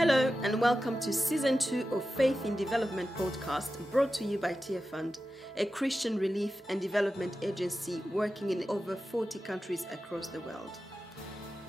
Hello, and welcome to season two of Faith in Development podcast brought to you by Tearfund, a Christian relief and development agency working in over 40 countries across the world.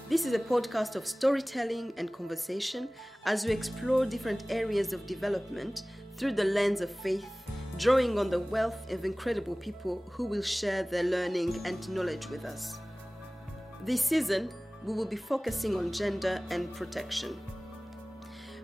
This is a podcast of storytelling and conversation as we explore different areas of development through the lens of faith, drawing on the wealth of incredible people who will share their learning and knowledge with us. This season, we will be focusing on gender and protection.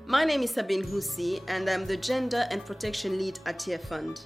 My name is Sabine Husi, and I'm the Gender and Protection Lead at Tearfund.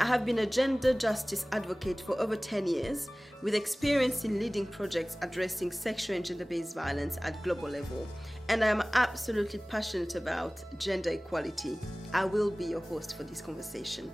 I have been a gender justice advocate for over 10 years, with experience in leading projects addressing sexual and gender based violence at global level, and I am absolutely passionate about gender equality. I will be your host for this conversation.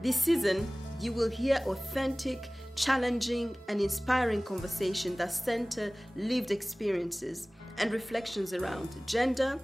This season, you will hear authentic, challenging, and inspiring conversation that center lived experiences and reflections around gender,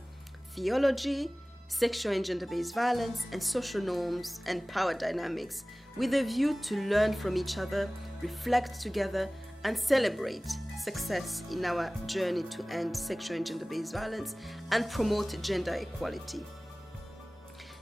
theology, sexual and gender based violence, and social norms and power dynamics with a view to learn from each other, reflect together, and celebrate success in our journey to end sexual and gender based violence and promote gender equality.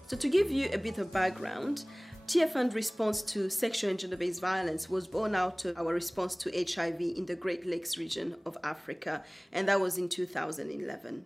So, to give you a bit of background, Fund response to sexual and gender based violence was born out of our response to HIV in the Great Lakes region of Africa, and that was in 2011.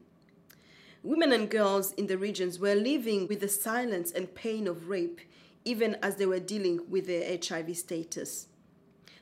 Women and girls in the regions were living with the silence and pain of rape, even as they were dealing with their HIV status.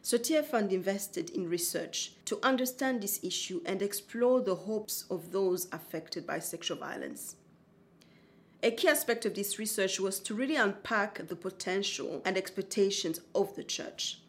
So, Fund invested in research to understand this issue and explore the hopes of those affected by sexual violence. A key aspect of this research was to really unpack the potential and expectations of the church.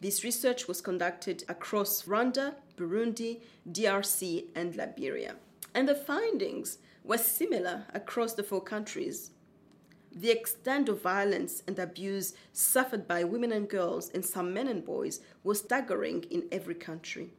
This research was conducted across Rwanda, Burundi, DRC, and Liberia. And the findings were similar across the four countries. The extent of violence and abuse suffered by women and girls and some men and boys was staggering in every country.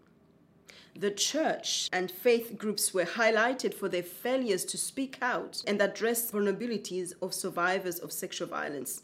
The church and faith groups were highlighted for their failures to speak out and address vulnerabilities of survivors of sexual violence.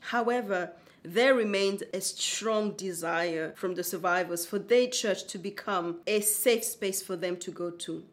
However, there remained a strong desire from the survivors for their church to become a safe space for them to go to.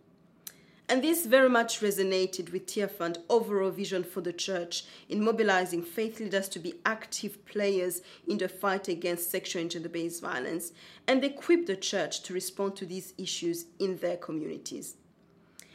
And this very much resonated with Tearfund overall vision for the church in mobilizing faith leaders to be active players in the fight against sexual and gender based violence and equip the church to respond to these issues in their communities.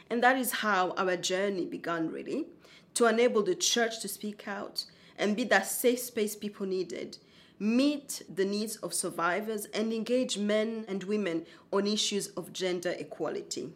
And that is how our journey began, really, to enable the church to speak out and be that safe space people needed, meet the needs of survivors, and engage men and women on issues of gender equality.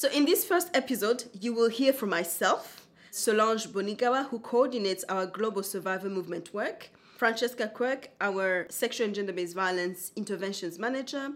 So, in this first episode, you will hear from myself, Solange Bonigawa, who coordinates our global survivor movement work, Francesca Quirk, our sexual and gender based violence interventions manager,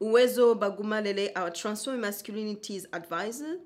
Uwezo Bagumalele, our transforming masculinities advisor,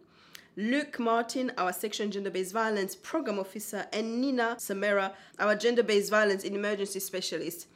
Luke Martin, our sexual and gender based violence program officer, and Nina Samera, our gender based violence in emergency specialist.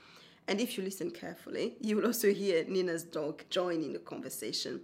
And if you listen carefully, you will also hear Nina's dog join in the conversation.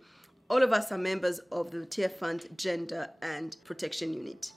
All of us are members of the Tearfund Gender and Protection Unit.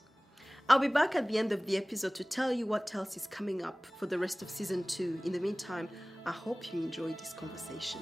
I'll be back at the end of the episode to tell you what else is coming up for the rest of season two. In the meantime, I hope you enjoy this conversation.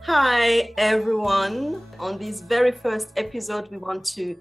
Hi, everyone. On this very first episode, we want to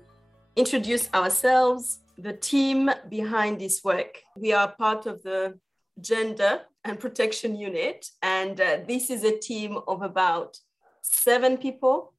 introduce ourselves, the team behind this work. We are part of the Gender and Protection Unit, and uh, this is a team of about seven people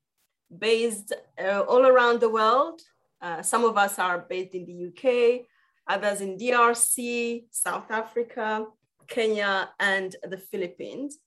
based uh, all around the world. Uh, some of us are based in the UK, others in DRC, South Africa, Kenya, and the Philippines.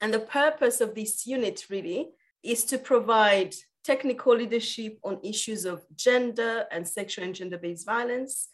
And the purpose of this unit really is to provide technical leadership on issues of gender and sexual and gender based violence,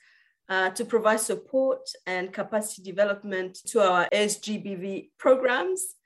uh, to provide support and capacity development to our SGBV programs,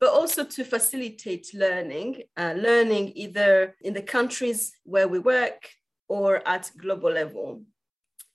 but also to facilitate learning, uh, learning either in the countries where we work or at global level.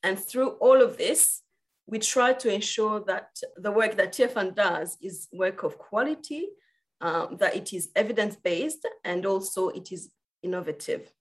And through all of this, we try to ensure that the work that Fund does is work of quality, um, that it is evidence-based, and also it is innovative.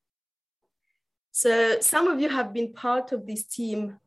So some of you have been part of this team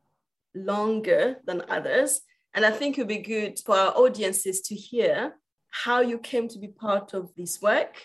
longer than others. And I think it would be good for our audiences to hear how you came to be part of this work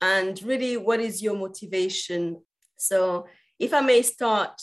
and really what is your motivation. So, if I may start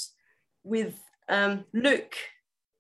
with um, Luke,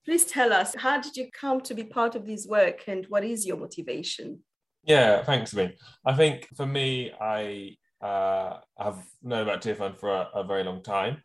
please tell us how did you come to be part of this work and what is your motivation? Yeah, thanks, me. I think for me, I uh, have known about Tearfund for a, a, very long time.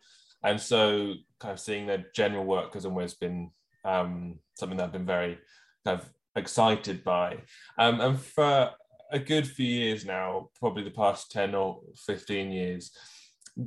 And so, kind of seeing their general work has always been um, something that I've been very kind of excited by. Um, and for a good few years now, probably the past 10 or 15 years,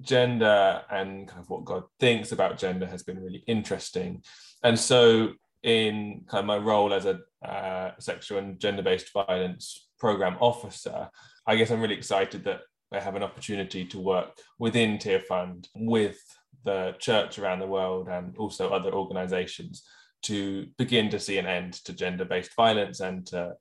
gender and kind of what God thinks about gender has been really interesting. And so, in kind of my role as a uh, sexual and gender based violence program officer, I guess I'm really excited that I have an opportunity to work within Tearfund with the church around the world and also other organizations to begin to see an end to gender based violence and to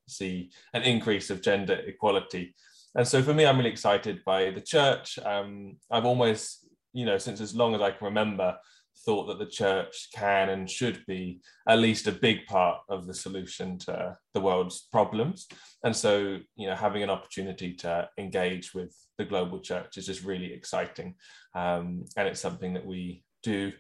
see an increase of gender equality. And so for me, I'm really excited by the church. Um, I've almost, you know, since as long as I can remember, thought that the church can and should be at least a big part of the solution to the world's problems. And so, you know, having an opportunity to engage with the global church is just really exciting. Um, and it's something that we do,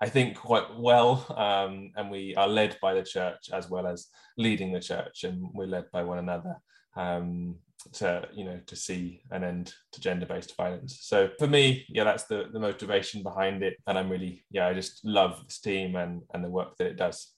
I think, quite well. Um, and we are led by the church as well as leading the church, and we're led by one another. Um, to you know to see an end to gender-based violence. So for me yeah that's the the motivation behind it. And i'm really yeah i just love this team and and the work that it does.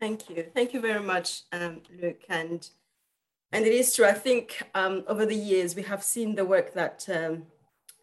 Thank you. Thank you very much um, luke. And and it is true. I think um, over the years we have seen the work that um,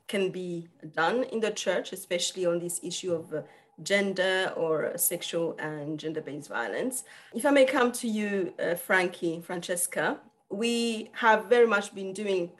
can be done in the church, especially on this issue of uh, gender or sexual and gender-based violence. If I may come to you, uh, Frankie, Francesca, we have very much been doing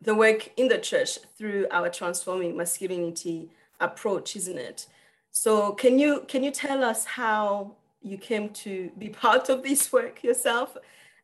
the work in the church through our transforming masculinity approach, isn't it? So can you can you tell us how you came to be part of this work yourself,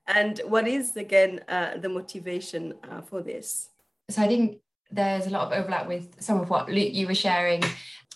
and what is again uh, the motivation uh, for this? So I think there's a lot of overlap with some of what Luke you were sharing.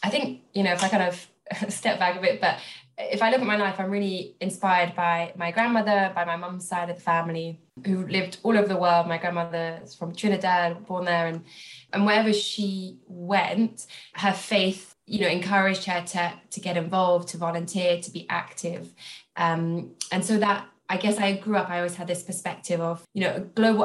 I think, you know, if I kind of step back a bit, but if I look at my life, I'm really inspired by my grandmother, by my mum's side of the family, who lived all over the world. My grandmother is from Trinidad, born there, and and wherever she went, her faith, you know, encouraged her to to get involved, to volunteer, to be active, um, and so that I guess I grew up, I always had this perspective of, you know, a global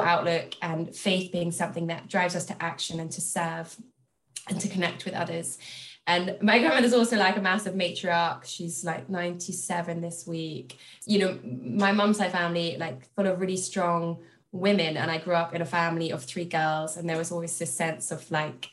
outlook and faith being something that drives us to action and to serve and to connect with others. And my grandmother's also like a massive matriarch. She's like 97 this week. You know, my mum's side family, like full of really strong women. And I grew up in a family of three girls. And there was always this sense of like,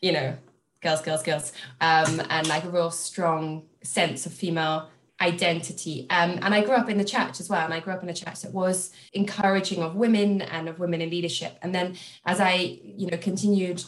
you know, girls, girls, girls. Um, and like a real strong sense of female identity. Um, and I grew up in the church as well. And I grew up in a church that was encouraging of women and of women in leadership. And then as I, you know, continued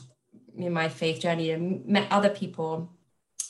in my faith journey and met other people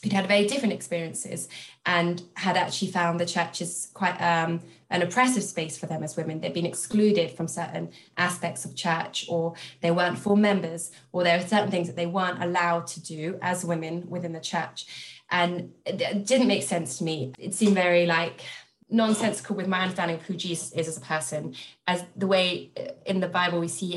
who'd had very different experiences and had actually found the church is quite um, an oppressive space for them as women. They'd been excluded from certain aspects of church, or they weren't full members, or there were certain things that they weren't allowed to do as women within the church and it didn't make sense to me. It seemed very like nonsensical with my understanding of who Jesus is as a person, as the way uh, in the Bible we see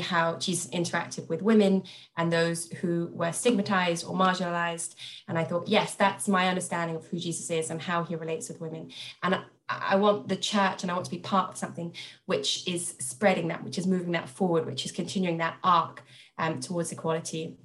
how Jesus interacted with women and those who were stigmatized or marginalized. And I thought, yes, that's my understanding of who Jesus is and how he relates with women. And I, I want the church and I want to be part of something which is spreading that, which is moving that forward, which is continuing that arc um, towards equality.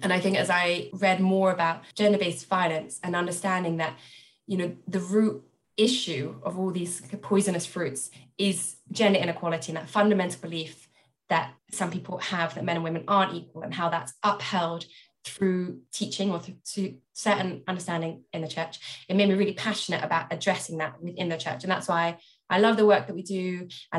And I think as I read more about gender based violence and understanding that, you know, the root issue of all these poisonous fruits is gender inequality and that fundamental belief that some people have that men and women aren't equal and how that's upheld through teaching or through certain understanding in the church. It made me really passionate about addressing that within the church. And that's why i love the work that we do. I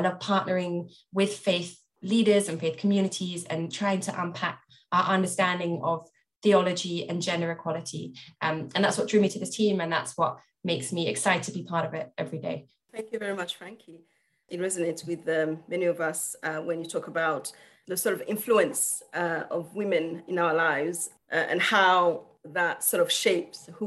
love partnering with faith leaders and faith communities and trying to unpack our understanding of theology and gender equality. Um, and that's what drew me to this team, and that's what makes me excited to be part of it every day. Thank you very much, Frankie. It resonates with um, many of us uh, when you talk about the sort of influence uh, of women in our lives uh, and how that sort of shapes who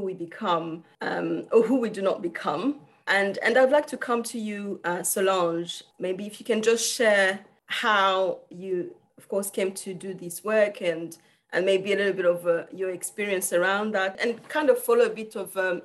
we become um, or who we do not become. And, and I'd like to come to you, uh, Solange. Maybe if you can just share how you, of course, came to do this work and and maybe a little bit of uh, your experience around that, and kind of follow a bit of um,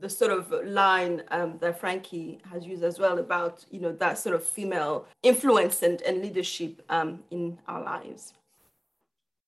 the sort of line um, that Frankie has used as well about you know that sort of female influence and, and leadership um, in our lives.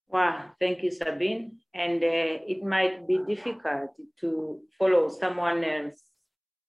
Wow, thank you, Sabine. And uh, it might be difficult to follow someone else's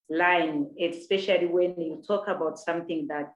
line, especially when you talk about something that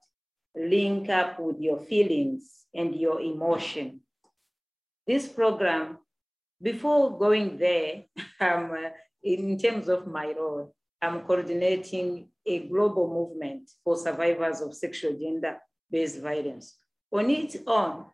link up with your feelings and your emotion. This program, before going there, um, in terms of my role, I'm coordinating a global movement for survivors of sexual gender-based violence. On its own,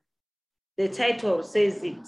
the title says it,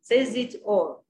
says it all.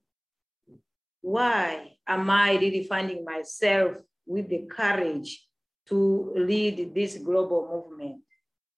Why am I really finding myself with the courage to lead this global movement?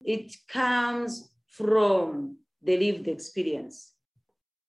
It comes from the lived experience.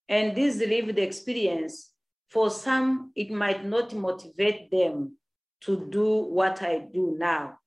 And this lived experience for some, it might not motivate them to do what I do now.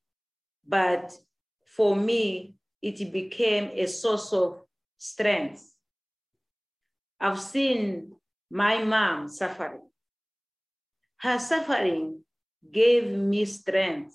But for me, it became a source of strength. I've seen my mom suffering. Her suffering gave me strength,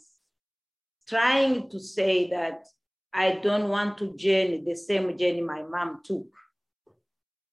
trying to say that I don't want to journey the same journey my mom took.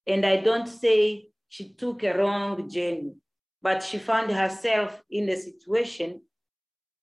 And I don't say she took a wrong journey, but she found herself in a situation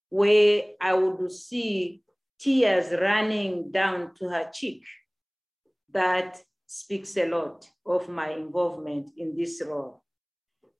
where I would see tears running down to her cheek. That speaks a lot of my involvement in this role.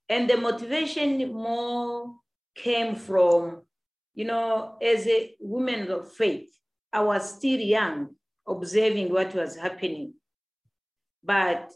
And the motivation more came from, you know, as a woman of faith, I was still young, observing what was happening. But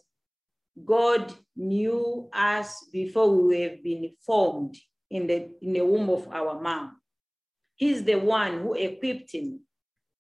God knew us before we have been formed in the, in the womb of our mom. He's the one who equipped me.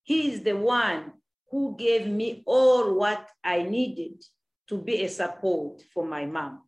He is the one who gave me all what I needed to be a support for my mom.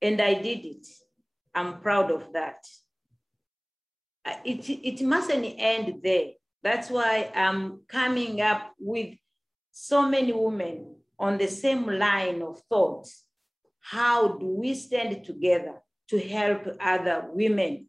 And I did it. I'm proud of that. Uh, it, it mustn't end there. That's why I'm coming up with so many women on the same line of thought. How do we stand together to help other women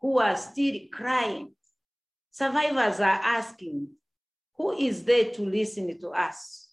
who are still crying? Survivors are asking, who is there to listen to us?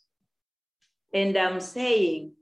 And I'm saying,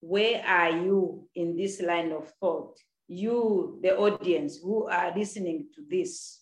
where are you in this line of thought? You, the audience who are listening to this.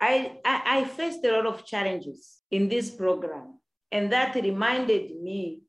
I, I, I faced a lot of challenges in this program and that reminded me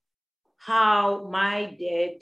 how my dad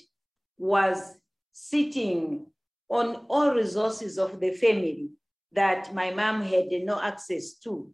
was sitting on all resources of the family that my mom had no access to.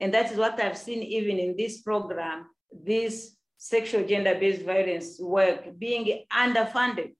And that is what I've seen even in this program, this sexual gender-based violence work being underfunded.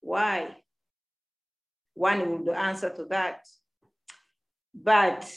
Why? One would answer to that. But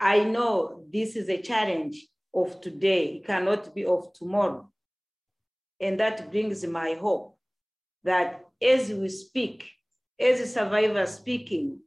I know this is a challenge of today, it cannot be of tomorrow. And that brings my hope that as we speak, as a survivor speaking,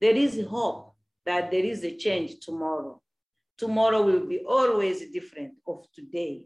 there is hope that there is a change tomorrow. Tomorrow will be always different of today.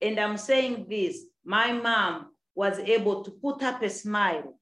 And I'm saying this, my mom was able to put up a smile.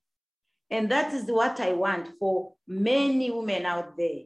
And that is what I want for many women out there,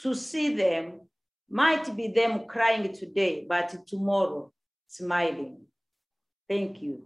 to see them might be them crying today, but tomorrow smiling. Thank you.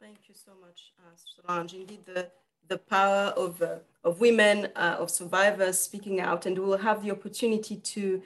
Thank you so much, uh, Solange. Indeed, the, the power of, uh, of women, uh, of survivors speaking out, and we'll have the opportunity to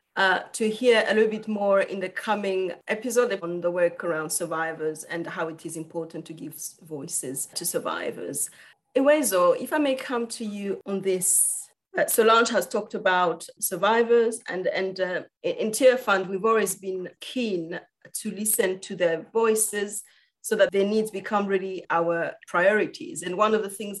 uh, to hear a little bit more in the coming episode on the work around survivors and how it is important to give voices to survivors. Uwezo, if I may come to you on this Solange has talked about survivors, and, and uh, in Tearfund, we've always been keen to listen to their voices so that their needs become really our priorities. And one of the things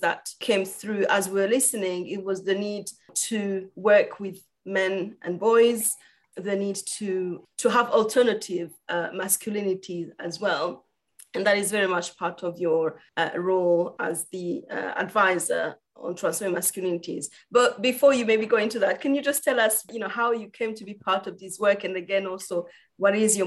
that came through as we were listening, it was the need to work with men and boys, the need to, to have alternative uh, masculinity as well. And that is very much part of your uh, role as the uh, advisor on transforming masculinities. But before you maybe go into that, can you just tell us, you know, how you came to be part of this work, and again, also, what is your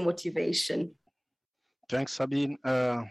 motivation? Thanks, Sabine. Uh,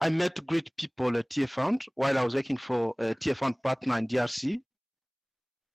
I met great people at Tearfund while I was working for a Tearfund partner in DRC.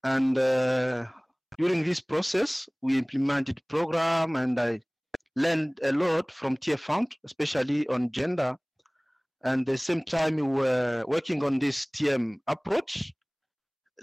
And uh, during this process, we implemented program and I learned a lot from Tearfund, especially on gender. And the same time, we were working on this TM approach.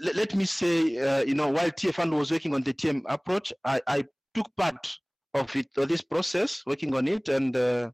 L- let me say, uh, you know, while Tearfund was working on the TM approach, I, I took part of it, of this process, working on it, and uh,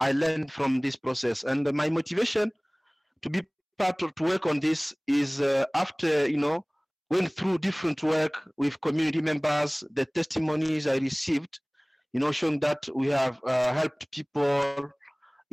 I learned from this process. And my motivation to be part of to work on this is uh, after you know went through different work with community members, the testimonies I received, you know, showing that we have uh, helped people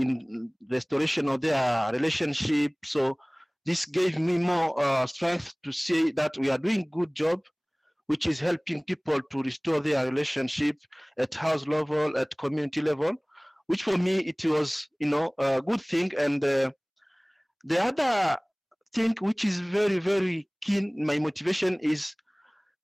in restoration of their relationship. So this gave me more uh, strength to say that we are doing good job, which is helping people to restore their relationship at house level, at community level, which for me it was, you know, a good thing. And uh, the other thing which is very, very keen, my motivation is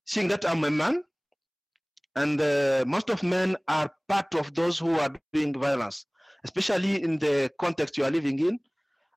seeing that I'm a man and uh, most of men are part of those who are doing violence, especially in the context you are living in,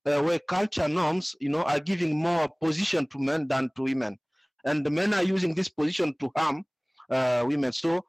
uh, where culture norms, you know, are giving more position to men than to women, and the men are using this position to harm uh, women. So,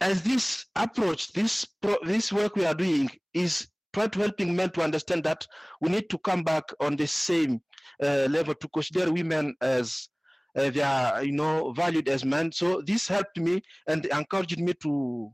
as this approach, this pro- this work we are doing is try to helping men to understand that we need to come back on the same uh, level to consider women as uh, they are you know valued as men so this helped me and encouraged me to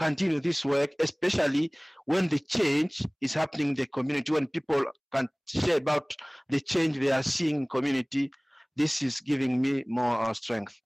continue this work especially when the change is happening in the community when people can share about the change they are seeing in community this is giving me more uh, strength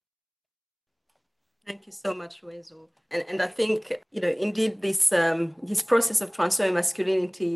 Thank you so much, Wezo. And, and I think, you know, indeed this um, this process of transforming masculinity,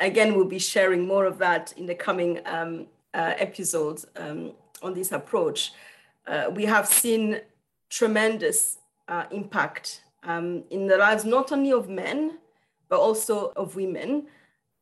again, we'll be sharing more of that in the coming um, uh, episodes um, on this approach. Uh, we have seen tremendous uh, impact um, in the lives not only of men, but also of women.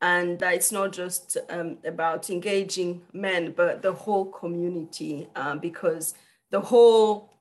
And it's not just um, about engaging men, but the whole community, uh, because the whole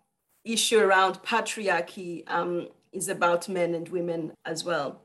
issue around patriarchy um, is about men and women as well.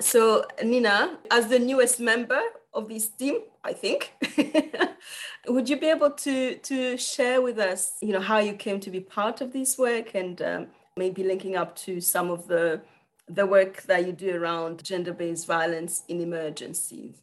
So, Nina, as the newest member of this team, I think, would you be able to to share with us, you know, how you came to be part of this work and um, maybe linking up to some of the the work that you do around gender-based violence in emergencies?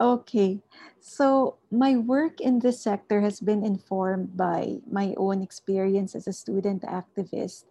Okay, so my work in this sector has been informed by my own experience as a student activist.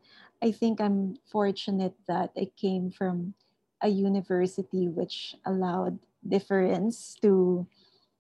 I think I'm fortunate that I came from a university which allowed difference to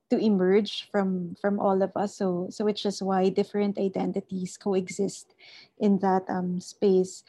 to emerge from from all of us so so which is why different identities coexist in that um, space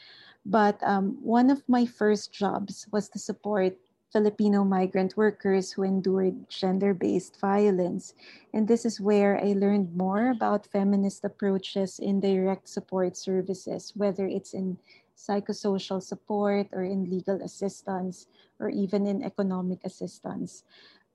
but um, one of my first jobs was to support Filipino migrant workers who endured gender based violence. And this is where I learned more about feminist approaches in direct support services, whether it's in psychosocial support or in legal assistance or even in economic assistance.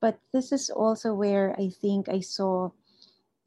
But this is also where I think I saw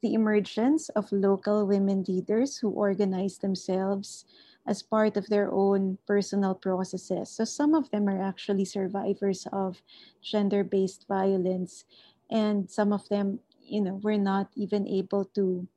the emergence of local women leaders who organize themselves as part of their own personal processes. So some of them are actually survivors of gender-based violence and some of them, you know, were not even able to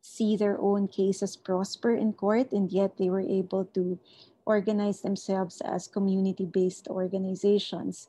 see their own cases prosper in court and yet they were able to organize themselves as community-based organizations.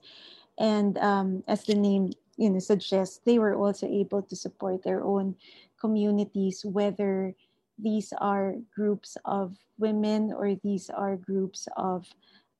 And um, as the name you know suggests, they were also able to support their own communities, whether these are groups of women or these are groups of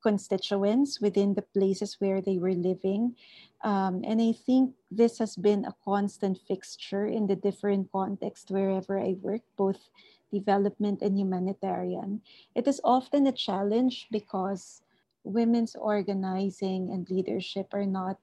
constituents within the places where they were living. Um, and I think this has been a constant fixture in the different contexts wherever I work, both development and humanitarian. It is often a challenge because women's organizing and leadership are not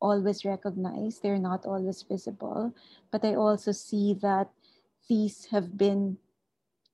always recognized, they're not always visible. But I also see that these have been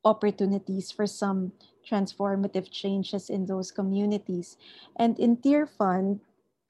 opportunities for some transformative changes in those communities. And in Tearfund,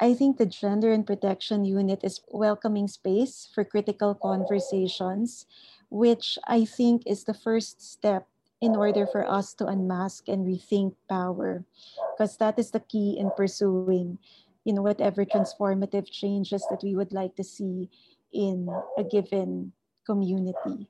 I think the Gender and Protection Unit is welcoming space for critical conversations, which I think is the first step in order for us to unmask and rethink power, because that is the key in pursuing, you know, whatever transformative changes that we would like to see in a given community.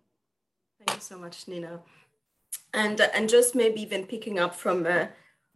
Thank you so much, Nina. And and just maybe even picking up from uh,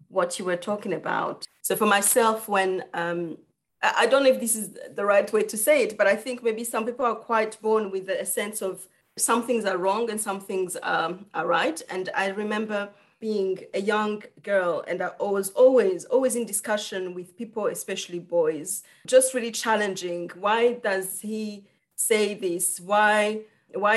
what you were talking about. So for myself, when um, I don't know if this is the right way to say it, but I think maybe some people are quite born with a sense of some things are wrong and some things um, are right. And I remember being a young girl and I was always, always in discussion with people, especially boys, just really challenging. Why does he say this? Why? Why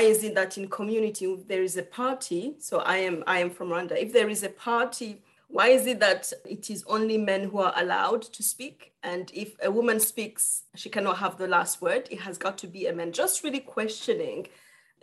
is it that in community if there is a party? So I am I am from Rwanda. If there is a party why is it that it is only men who are allowed to speak? And if a woman speaks, she cannot have the last word. It has got to be a man. Just really questioning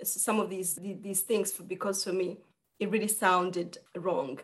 some of these, these things because for me, it really sounded wrong.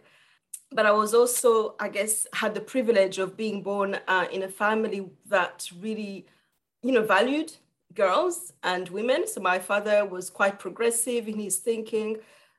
But I was also, I guess, had the privilege of being born uh, in a family that really, you know, valued girls and women. So my father was quite progressive in his thinking.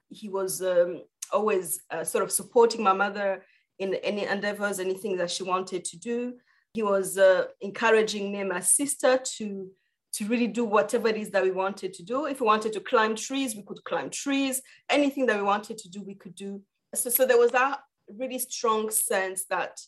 He was um, always uh, sort of supporting my mother in any endeavors, anything that she wanted to do. He was uh, encouraging me and my sister to, to really do whatever it is that we wanted to do. If we wanted to climb trees, we could climb trees. Anything that we wanted to do, we could do. So, so there was that really strong sense that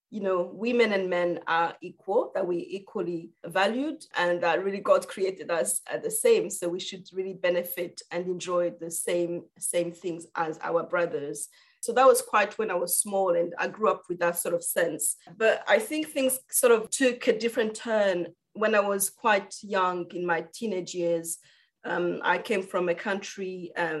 you know, women and men are equal, that we equally valued, and that really God created us at the same. So we should really benefit and enjoy the same same things as our brothers. So that was quite when I was small, and I grew up with that sort of sense. But I think things sort of took a different turn when I was quite young in my teenage years. Um, I came from a country uh,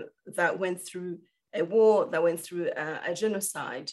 that went through a war, that went through uh, a genocide.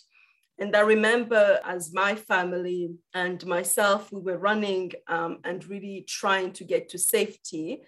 And I remember as my family and myself, we were running um, and really trying to get to safety.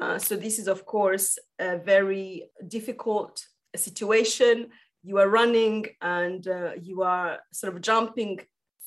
Uh, so this is, of course, a very difficult situation. You are running and uh, you are sort of jumping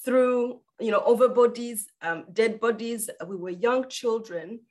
through, you know, over bodies, um, dead bodies. We were young children.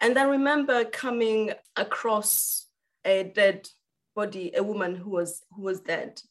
And I remember coming across a dead body, a woman who was who was dead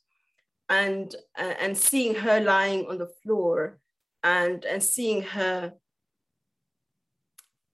and uh, and seeing her lying on the floor and and seeing her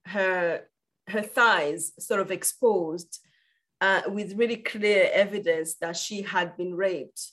her her thighs sort of exposed uh, with really clear evidence that she had been raped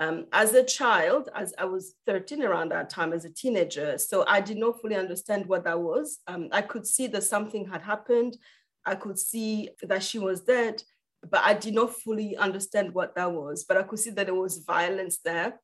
um, as a child as i was 13 around that time as a teenager so i did not fully understand what that was um, i could see that something had happened i could see that she was dead but I did not fully understand what that was. But I could see that there was violence there,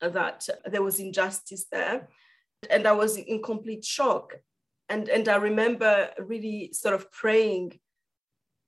that there was injustice there. And I was in complete shock. And, and I remember really sort of praying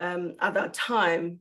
um, at that time,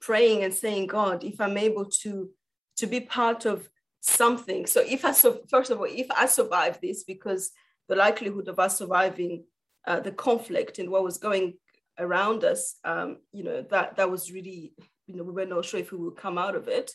praying and saying, God, if I'm able to, to be part of something. So if I, first of all, if I survive this, because the likelihood of us surviving uh, the conflict and what was going around us, um, you know, that that was really, you know, we were not sure if we would come out of it.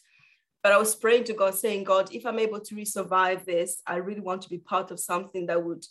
But I was praying to God, saying, God, if I'm able to re-survive this, I really want to be part of something that would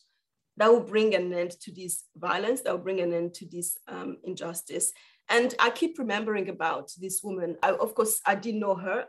that will bring an end to this violence, that will bring an end to this um, injustice. And I keep remembering about this woman. I, of course, I didn't know her,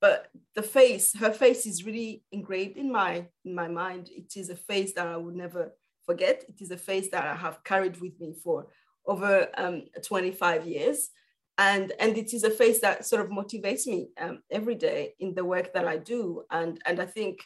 but the face, her face is really engraved in my in my mind. It is a face that I would never forget. It is a face that I have carried with me for over um, 25 years. And, and it is a face that sort of motivates me um, every day in the work that I do. And, and I think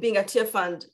being a tier Tearfund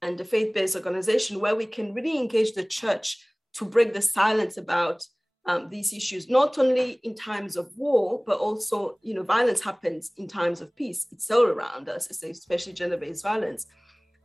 and a faith-based organization where we can really engage the church to break the silence about um, these issues, not only in times of war, but also, you know, violence happens in times of peace. It's all around us, especially gender-based violence.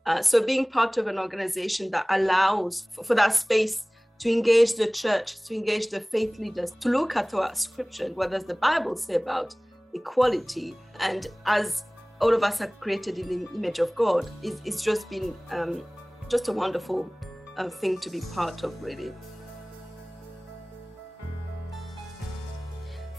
Uh, so being part of an organization that allows for, for that space to engage the church, to engage the faith leaders, to look at our scripture and what does the Bible say about equality. And as all of us are created in the image of God, it's, it's just been um, just a wonderful uh, thing to be part of, really.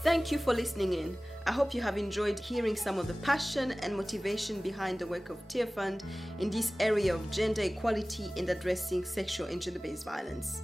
Thank you for listening in. I hope you have enjoyed hearing some of the passion and motivation behind the work of Tearfund in this area of gender equality and addressing sexual and gender based violence.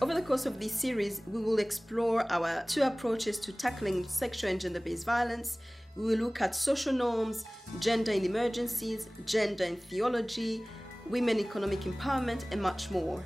Over the course of this series, we will explore our two approaches to tackling sexual and gender based violence. We will look at social norms, gender in emergencies, gender in theology, women economic empowerment, and much more.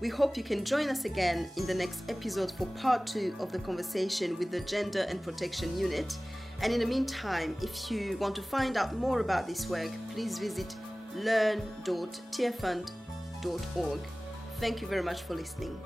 We hope you can join us again in the next episode for part two of the conversation with the Gender and Protection Unit. And in the meantime, if you want to find out more about this work, please visit learn.tearfund.org. Thank you very much for listening.